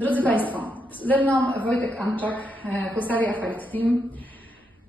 Drodzy Państwo, ze mną Wojtek Anczak, e, Husaria Fight Team.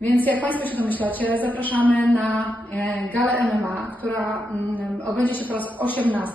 Więc jak Państwo się domyślacie, zapraszamy na e, galę MMA, która mm, odbędzie się po raz 18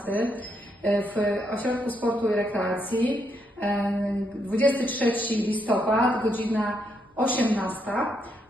e, w Ośrodku Sportu i Rekreacji. E, 23 listopad, godzina 18.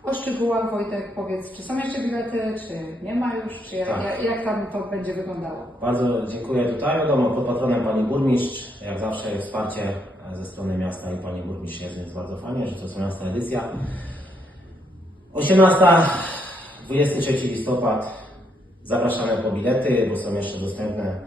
O szczegółach Wojtek powiedz, czy są jeszcze bilety, czy nie ma już, czy jak, Tak. jak, jak tam to będzie wyglądało? Bardzo dziękuję tutaj. Wiadomo, pod patronem Pani Burmistrz. Jak zawsze wsparcie ze strony miasta i Pani Burmistrz jest, więc bardzo fajnie, że to jest 18 edycja. 18, 23 listopad. Zapraszamy po bilety, bo są jeszcze dostępne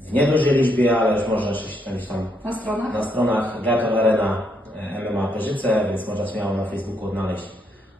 w niedużej liczbie, ale już można się gdzieś tam Na stronach? na stronach Gladiator Arena e, MMA Pyrzyce, więc można śmiało na Facebooku odnaleźć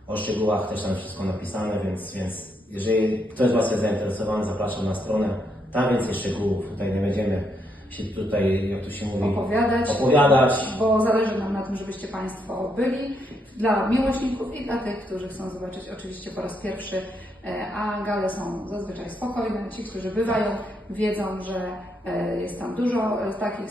o szczegółach, też tam wszystko napisane, więc, więc jeżeli ktoś z Was jest zainteresowany, zapraszam na stronę. Tam więcej szczegółów, tutaj nie będziemy się tutaj, jak tu się mówi, opowiadać, opowiadać. bo zależy nam na tym, żebyście Państwo byli dla miłośników i dla tych, którzy chcą zobaczyć oczywiście po raz pierwszy, e, a gale są zazwyczaj spokojne. Ci, którzy bywają, wiedzą, że e, jest tam dużo e, takich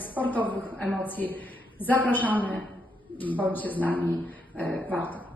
sportowych emocji. Zapraszamy, bądźcie z nami, warto.